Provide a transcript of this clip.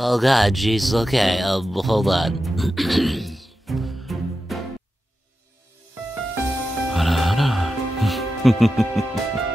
Oh god, jeez, okay, um, hold on.